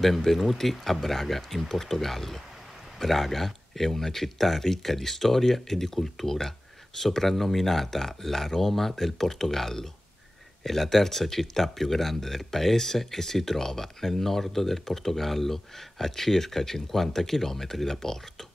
Benvenuti a Braga in Portogallo. Braga è una città ricca di storia e di cultura, soprannominata la Roma del Portogallo. È la terza città più grande del paese e si trova nel nord del Portogallo, a circa 50 km da Porto.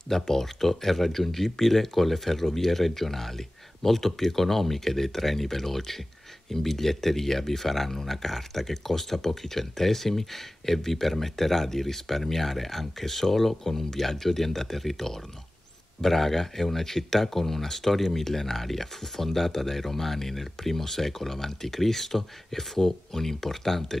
Da Porto è raggiungibile con le ferrovie regionali, molto più economiche dei treni veloci, in biglietteria vi faranno una carta che costa pochi centesimi e vi permetterà di risparmiare anche solo con un viaggio di andata e ritorno. Braga è una città con una storia millenaria, fu fondata dai Romani nel I secolo a.C. e fu un importante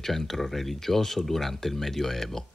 centro religioso durante il Medioevo.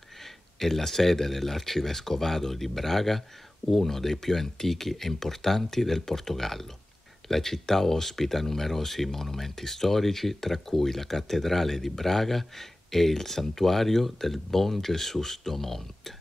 È la sede dell'arcivescovado di Braga, uno dei più antichi e importanti del Portogallo. La città ospita numerosi monumenti storici, tra cui la cattedrale di Braga e il santuario del Bon Jesus do Monte.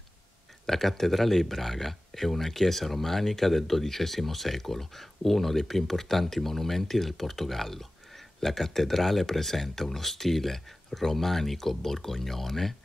La cattedrale di Braga è una chiesa romanica del XII secolo, uno dei più importanti monumenti del Portogallo. La cattedrale presenta uno stile romanico-borgognone,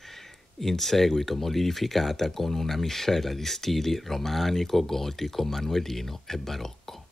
in seguito modificata con una miscela di stili romanico, gotico, manuelino e barocco.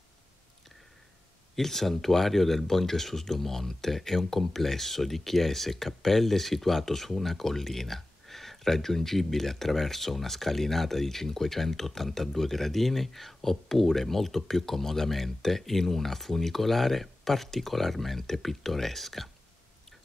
Il santuario del Bon do Monte è un complesso di chiese e cappelle situato su una collina, raggiungibile attraverso una scalinata di 582 gradini oppure molto più comodamente in una funicolare particolarmente pittoresca.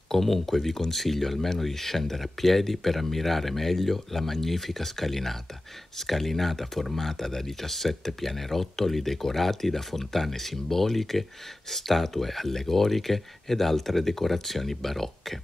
Comunque vi consiglio almeno di scendere a piedi per ammirare meglio la magnifica scalinata, scalinata formata da 17 pianerottoli decorati da fontane simboliche, statue allegoriche ed altre decorazioni barocche.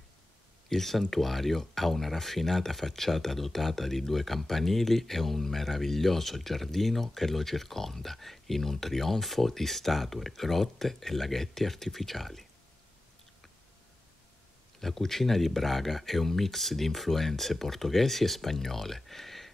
Il santuario ha una raffinata facciata dotata di due campanili e un meraviglioso giardino che lo circonda, in un trionfo di statue, grotte e laghetti artificiali. La cucina di Braga è un mix di influenze portoghesi e spagnole.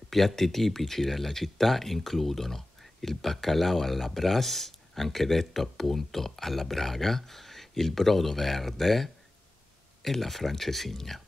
Piatti tipici della città includono il baccalao alla bras, anche detto appunto alla Braga, il brodo verde e la francesigna.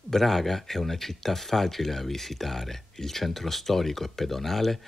Braga è una città facile da visitare, il centro storico è pedonale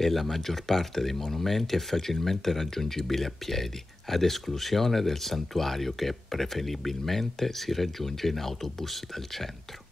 e la maggior parte dei monumenti è facilmente raggiungibile a piedi, ad esclusione del santuario che preferibilmente si raggiunge in autobus dal centro.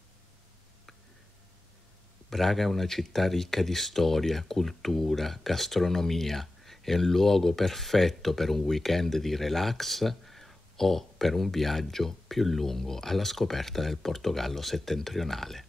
Braga è una città ricca di storia, cultura, gastronomia, è un luogo perfetto per un weekend di relax o per un viaggio più lungo alla scoperta del Portogallo settentrionale.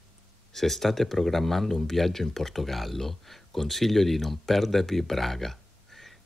Se state programmando un viaggio in Portogallo, consiglio di non perdervi Braga.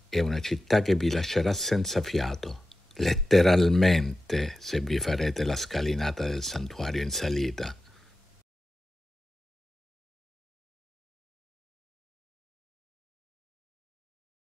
È una città che vi lascerà senza fiato, letteralmente se vi farete la scalinata del santuario in salita.